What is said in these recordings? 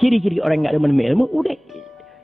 ciri-ciri orang yang nggak demen ilmu, udah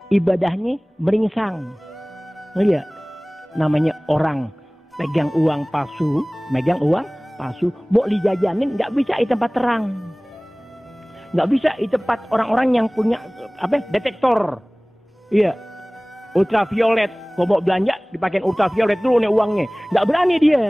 ibadahnya meringsang. Iya, namanya orang pegang uang palsu, megang uang palsu, mau dijajanin nggak bisa di tempat terang, nggak bisa di tempat orang-orang yang punya apa detektor, iya, ultraviolet, kalau mau belanja dipakai ultraviolet dulu nih uangnya, nggak berani dia.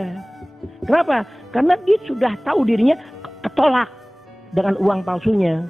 Kenapa? Karena dia sudah tahu dirinya ketolak dengan uang palsunya.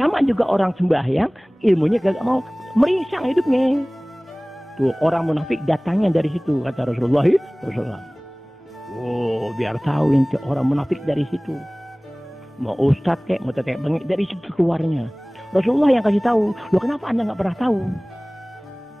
Sama juga orang sembahyang, ilmunya gak mau meringsang hidupnya. Tuh orang munafik datangnya dari situ kata Rasulullah. Rasulullah. Oh biar tahu yang orang munafik dari situ. Mau ustadz kayak mau tetek bengek dari situ keluarnya. Rasulullah yang kasih tahu. Lo kenapa anda nggak pernah tahu?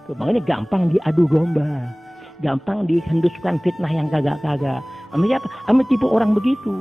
Tuh, makanya gampang diadu domba. Gampang dihenduskan fitnah yang kagak-kagak. Ambil apa? Ambil tipe orang begitu.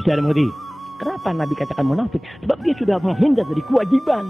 Bisa ada mengerti? Kenapa Nabi katakan munafik? Sebab dia sudah menghindar dari kewajiban.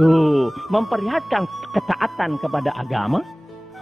Tuh, memperlihatkan ketaatan kepada agama,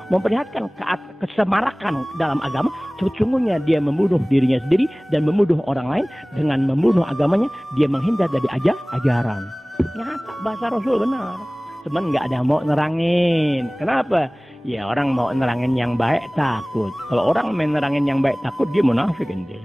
memperlihatkan kesemarakan dalam agama, sesungguhnya dia membunuh dirinya sendiri dan membunuh orang lain dengan membunuh agamanya, dia menghindar dari ajar ajaran. Nyata bahasa Rasul benar. Cuman nggak ada yang mau nerangin. Kenapa? Ya orang mau nerangin yang baik takut. Kalau orang menerangin yang baik takut dia munafik dia.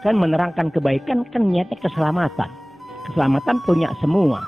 Kan menerangkan kebaikan kan niatnya keselamatan. Keselamatan punya semua.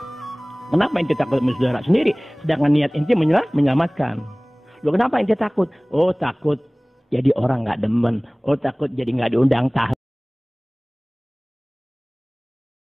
Kenapa ente takut sama saudara sendiri? Sedangkan niat ente menyelam, menyelamatkan. Lo kenapa ente takut? Oh takut jadi orang nggak demen. Oh takut jadi nggak diundang tahu.